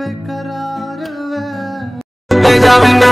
बेकरार वे जावे ना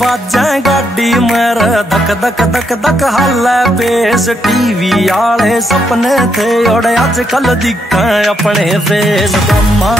बाजें गाड़ी मेर धक धक धक धक हल पेस टीवी आले सपने थे ओड़े आजकल दिखा अपने फेस कमा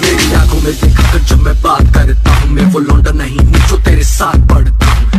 मेरी आँखों में देखा कर जब मैं बात करता हूँ मैं वो लौंडा नहीं जो तेरे साथ पढ़ता हूँ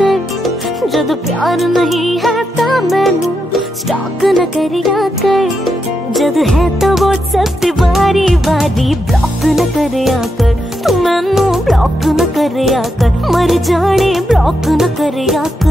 कर जद प्यार नहीं है तो मैनू स्टॉक न करिया कर जद है तो व्हाट्सएप पे बारी बारी ब्लॉक न करिया कर तू मैनू ब्लॉक न करिया कर मर जाने ब्लॉक न करिया कर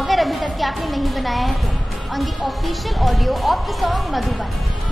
अगर अभी तक के आपने नहीं बनाया है? तो on the official audio of the song Madhuban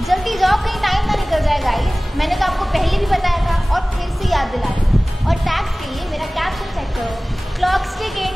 जल्दी जाओ, कहीं टाइम ना निकल जाए गाइस मैंने तो आपको पहले भी बताया था और फिर से याद दिला दी और टैग के लिए मेरा कैप्शन चेक करो। क्लॉक टिकट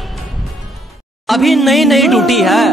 अभी नई नई टूटी है।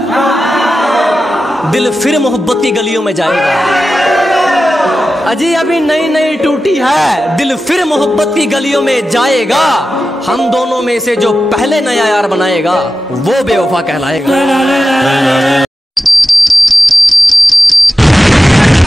दिल फिर मोहब्बत की गलियों में जाएगा। अजी, अभी नई नई टूटी है। दिल फिर मोहब्बत की गलियों में जाएगा। हम दोनों में से जो पहले नया यार बनाएगा वो बेवफा कहलाएगा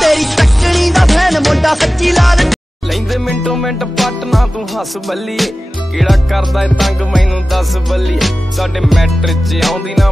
ਤੇਰੀ ਤੱਕਣੀ ਦਾ ਫੈਨ ਮੁੰਡਾ ਸੱਚੀ ਲਾਲ ਲੈਂਦੇ ਮਿੰਟੋ ਮਿੰਟ ਪੱਟ ਨਾ ਤੂੰ ਹੱਸ ਬੱਲੀਏ ਕਿਹੜਾ ਕਰਦਾ ਏ ਤੰਗ ਮੈਨੂੰ ਦੱਸ ਬੱਲੀਏ ਸਾਡੇ ਮੈਟਰ ਚ ਆਉਂਦੀ ਨਾ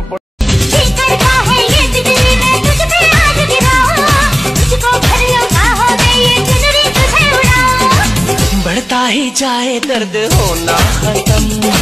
ही जाए दर्द होना खत्म।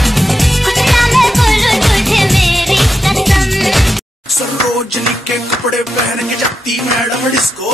सरोजनी के कपड़े पहन के जाती मैडम डिस्को।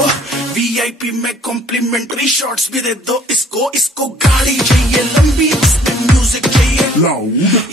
वीआईपी में कॉम्प्लीमेंट्री शॉर्ट भी दे दो इसको। इसको गाड़ी चाहिए लंबी उसमें म्यूज़िक चाहिए।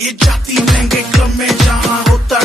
ये जाती महँगे क्रम में जहाँ होता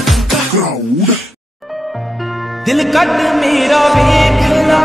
दिल कट मेरा देखना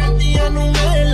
la tía no me